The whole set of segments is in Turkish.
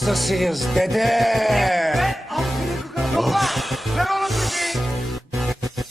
Hastasıyız dede.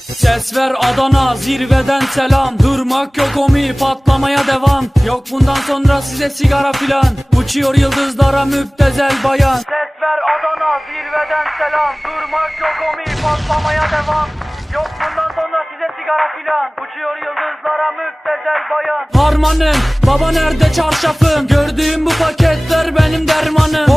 Ses ver Adana zirveden selam. Durmak yok omi patlamaya devam. Yok bundan sonra size sigara filan. Uçuyor yıldızlara müptezel bayan. Ses ver Adana zirveden selam. Durmak yok omi patlamaya devam. Yok bundan sonra size sigara filan. Uçuyor yıldızlara müptezel bayan. Harmanım baba nerede çarşafım? Gördüğüm bu paketler benim dermanım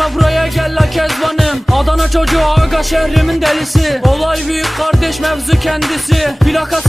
Kaçma buraya gel la kezbanım. Adana çocuğu aga şehrimin delisi. Olay büyük kardeş mevzu kendisi. Plaka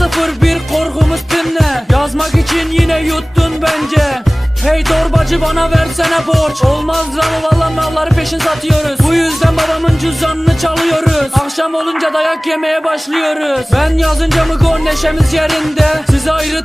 01 korkumuz dinle. Yazmak için yine yuttun bence. Hey torbacı bana versene borç. Olmaz lan valla malları peşin satıyoruz. Bu yüzden babamın cüzdanını çalıyoruz. Akşam olunca dayak yemeye başlıyoruz. Ben yazınca mı gol neşemiz yerinde? Siz ayrı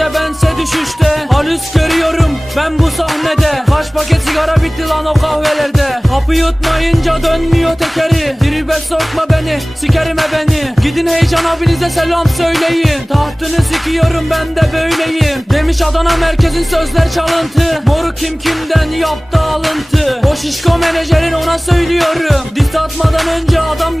tripte bense düşüşte. Halüs görüyorum ben bu sahnede. Kaç paket sigara bitti lan o kahvelerde. Hapı yutmayınca dönmüyor tekeri. Tribe sokma beni sikerime beni. Gidin heyecan abinize selam söyleyin. Tahtını sikiyorum ben de böyleyim. Demiş Adana merkezin sözler çalıntı. Moru kim kimden yaptı alıntı. O şişko menajerin ona söylüyorum. Diss atmadan önce adam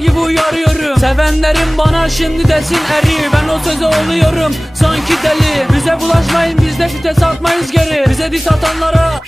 gibi uyarıyorum Sevenlerim bana şimdi desin eri. Ben o söze oluyorum sanki deli. Bize bulaşmayın biz de vites atmayız geri. Bize diss atanlara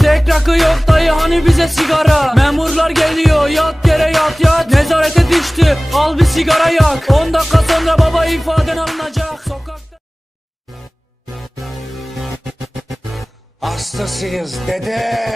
Sek rakı yok dayı hani bize sigara? Memurlar geliyor yat yere yat yat. Nezarete düştü al bir sigara yak. 10 dakika sonra baba ifaden alınacak. Sokakta Hastasıyız dede.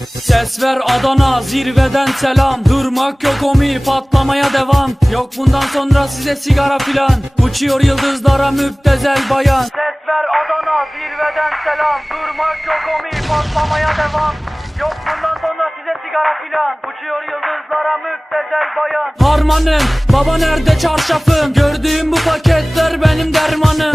Ses ver Adana zirveden selam. Durmak yok omi patlamaya devam. Yok bundan sonra size sigara filan. Uçuyor yıldızlara müptezel bayan. Ses ver Adana zirveden selam. Durmak yok omi patlamaya devam. Yok bundan sonra size sigara filan. Uçuyor yıldızlara müptezel bayan. Harmanım baba nerede çarşafım? Gördüğüm bu paketler benim dermanım.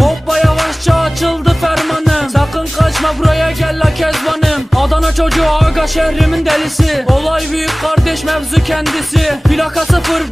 Hoppa yavaşça açıldı fermanım. Sakın kaçma buraya gel la kezbanım Adana çocuğu aga şehrimin delisi. Olay büyük kardeş mevzu kendisi. Plaka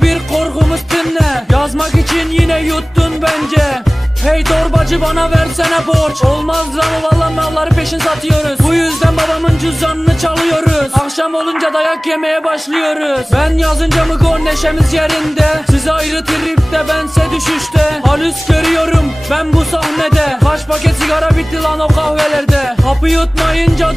01 korkumuz dinle. Yazmak için yine yuttun bence. Hey torbacı bana versene borç. Olmaz lan valla malları peşin satıyoruz. Bu yüzden babamın cüzdanını çalıyoruz. Akşam olunca dayak yemeye başlıyoruz. Ben yazınca mı gol neşemiz yerinde? Siz ayrı tripte bense düşüşte. Halüs görüyorum ben bu sahnede. Kaç paket sigara bitti lan o kahvelerde. Hapı yutmayınca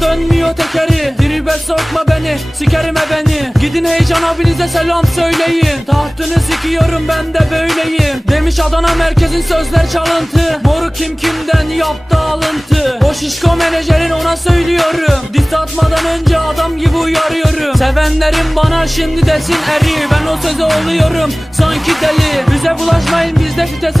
dönmüyor tekeri. Tribe sokma beni sikerime beni. Gidin heyecan abinize selam söyleyin. Tahtını sikiyorum ben de böyleyim. Demiş Adana merkezin sözler çalıntı Moru kim kimden yaptı alıntı? O şişko menajerin ona söylüyorum. Diss atmadan önce adam gibi uyarıyorum. Sevenlerim bana şimdi desin eri Ben o söze oluyorum. Sanki deli Bize bulaşmayın biz de vites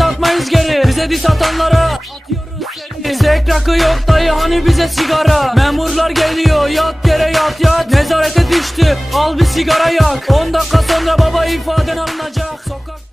atmayız geri. Bize diss atanlara atıyoruz seri Sek rakı yok dayı hani bize sigara? Memurlar geliyor yat yere yat yat. Nezarete düştü al bir sigara yak. 10 dakika sonra baba ifaden alınacak. Sokak